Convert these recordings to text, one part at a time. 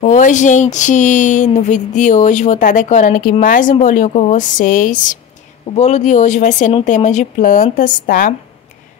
Oi, gente! No vídeo de hoje vou estar decorando aqui mais um bolinho com vocês. O bolo de hoje vai ser num tema de plantas, tá?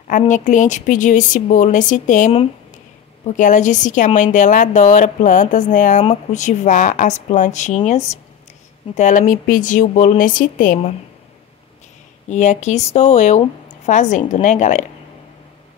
A minha cliente pediu esse bolo nesse tema, porque ela disse que a mãe dela adora plantas, né? Ama cultivar as plantinhas. Então ela me pediu o bolo nesse tema. E aqui estou eu fazendo, né, galera?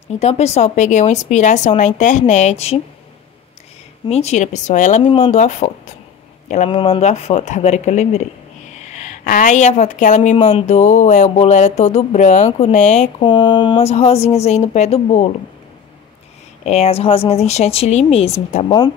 Então, pessoal, peguei uma inspiração na internet Mentira, pessoal. Ela me mandou a foto. Ela me mandou a foto, agora que eu lembrei. Aí a foto que ela me mandou é o bolo era todo branco, né? Com umas rosinhas aí no pé do bolo. É as rosinhas em chantilly mesmo, tá bom?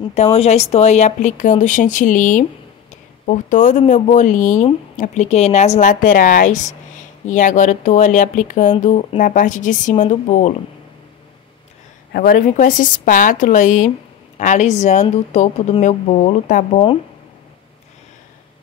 Então eu já estou aí aplicando o chantilly por todo o meu bolinho. Apliquei nas laterais e agora eu tô ali aplicando na parte de cima do bolo. Agora eu vim com essa espátula aí alisando o topo do meu bolo, tá bom?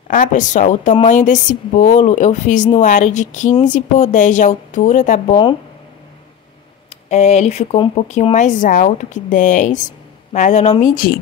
Ah, pessoal, o tamanho desse bolo eu fiz no aro de 15 por 10 de altura, tá bom? É, ele ficou um pouquinho mais alto que 10, mas eu não medi.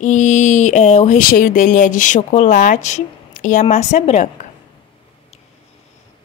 E é, o recheio dele é de chocolate e a massa é branca.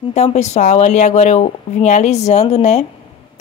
Então, pessoal, ali agora eu vim alisando, né?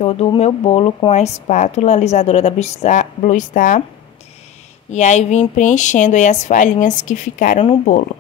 Todo o meu bolo com a espátula alisadora da Blue Star. E aí vim preenchendo aí as falhinhas que ficaram no bolo.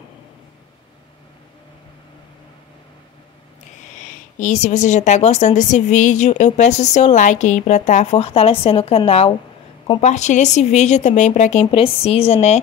E se você já está gostando desse vídeo, eu peço o seu like aí para estar tá fortalecendo o canal. Compartilhe esse vídeo também para quem precisa, né?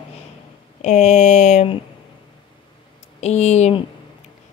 É... E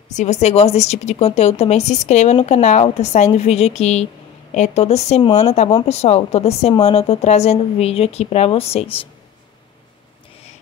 se você gosta desse tipo de conteúdo, também se inscreva no canal. Tá saindo vídeo aqui é toda semana, tá bom, pessoal? Toda semana eu tô trazendo vídeo aqui pra vocês.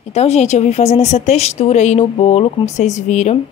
Então, gente, eu vim fazendo essa textura aí no bolo, como vocês viram.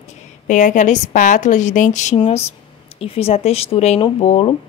Peguei aquela espátula de dentinhos e fiz a textura aí no bolo.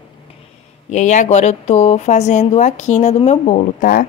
E aí agora eu tô fazendo a quina do meu bolo, tá?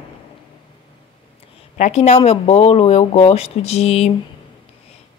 Pra quinar o meu bolo, eu gosto de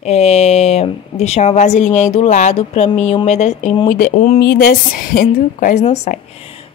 é, deixar uma vasilhinha aí do lado para mim umede umedecendo, quase não sai,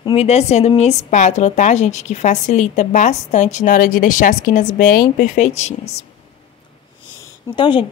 umedecendo minha espátula, tá, gente? Que facilita bastante na hora de deixar as quinas bem perfeitinhas. Então, gente,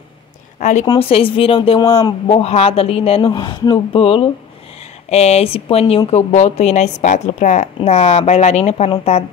ali como vocês viram, deu uma borrada ali, né, no, no bolo. É, esse paninho que eu boto aí na espátula, pra, na bailarina, para não estar tá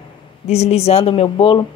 deslizando o meu bolo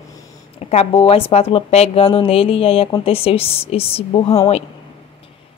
acabou a espátula pegando nele e aí aconteceu esse, burrão aí.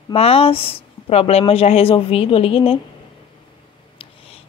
Mas o problema já resolvido ali, né?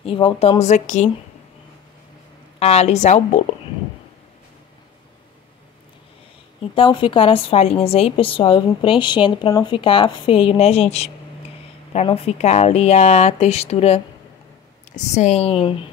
E voltamos aqui a alisar o bolo. Então ficaram as falhinhas aí, pessoal. Eu vim preenchendo para não ficar feio, né, gente? Para não ficar ali a textura sem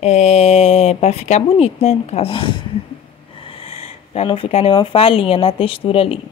é, para ficar bonito, né, no caso. para não ficar nenhuma falhinha na textura ali.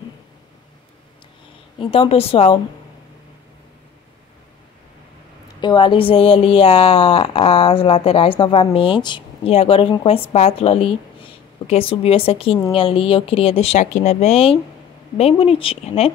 Então, pessoal, eu alisei ali a, as laterais novamente. E agora eu vim com a espátula ali, porque subiu essa quininha ali. Eu queria deixar a quina bem, bem bonitinha, né?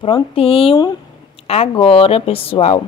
Prontinho. Agora, pessoal,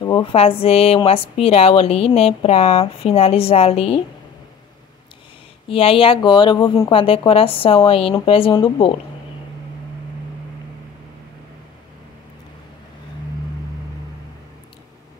eu vou fazer uma espiral ali, né, pra finalizar ali. E aí agora eu vou vir com a decoração aí no pezinho do bolo.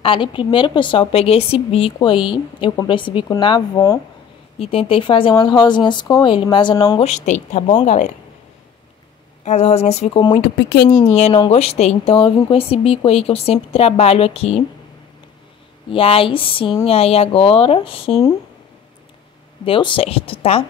Ali primeiro, pessoal, peguei esse bico aí, eu comprei esse bico na Avon e tentei fazer umas rosinhas com ele, mas eu não gostei, tá bom, galera? As rosinhas ficou muito pequenininha e não gostei. Então eu vim com esse bico aí que eu sempre trabalho aqui. E aí sim, aí agora sim deu certo, tá?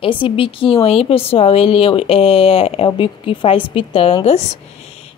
Esse biquinho aí, pessoal, ele é, é o bico que faz pitangas.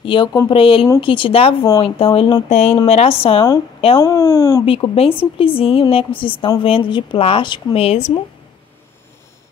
E eu comprei ele num kit da Avon, então ele não tem numeração. É um bico bem simplesinho, né? Como vocês estão vendo, de plástico mesmo.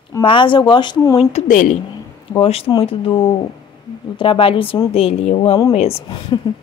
Mas eu gosto muito dele. Gosto muito do, do trabalhozinho dele, eu amo mesmo.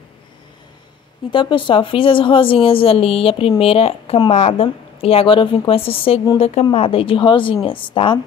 então, pessoal, fiz as rosinhas ali, a primeira camada, e agora eu vim com essa segunda camada de rosinhas, tá?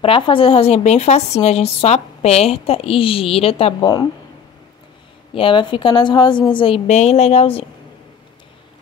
Pra fazer a rosinha bem facinho, a gente só aperta e gira, tá bom? E aí vai ficando as rosinhas aí bem legalzinho.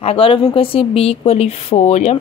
Agora eu vim com esse bico ali folha.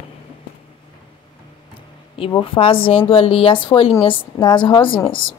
E vou fazendo ali as folhinhas nas rosinhas.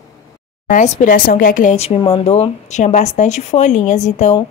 A inspiração que a cliente me mandou tinha bastante folhinhas, então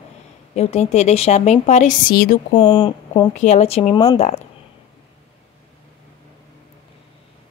eu tentei deixar bem parecido com, com o que ela tinha me mandado.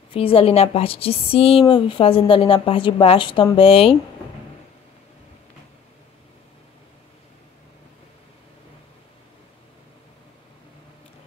Fiz ali na parte de cima, vim fazendo ali na parte de baixo também.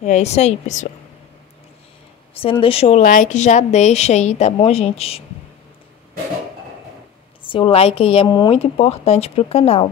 É isso aí, pessoal. Você não deixou o like, já deixa aí, tá bom, gente? Seu like aí é muito importante pro canal.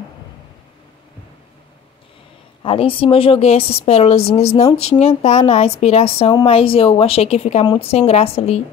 Ali em cima eu joguei essas pérolazinhas, não tinha, tá, na inspiração, mas eu achei que ia ficar muito sem graça ali.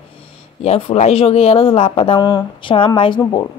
E aí eu fui lá e joguei elas lá para dar um tchan a mais no bolo.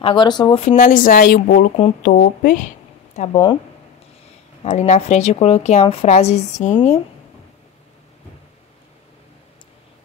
Agora eu só vou finalizar aí o bolo com topper, tá bom? Ali na frente eu coloquei uma frasezinha.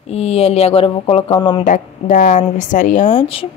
E ali agora eu vou colocar o nome da, da aniversariante.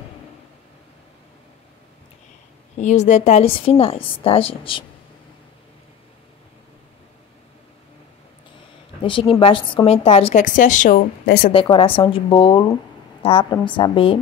E os detalhes finais, tá, gente? Deixa aqui embaixo nos comentários o que é que você achou dessa decoração de bolo, tá? Pra me saber.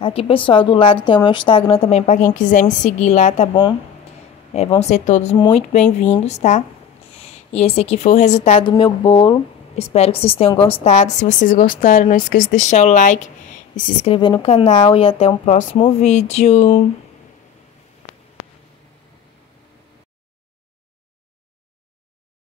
Aqui, pessoal, do lado tem o meu Instagram também, para quem quiser me seguir lá, tá bom? É, vão ser todos muito bem-vindos, tá? E esse aqui foi o resultado do meu bolo. Espero que vocês tenham gostado. Se vocês gostaram, não esqueça de deixar o like e se inscrever no canal e até um próximo vídeo.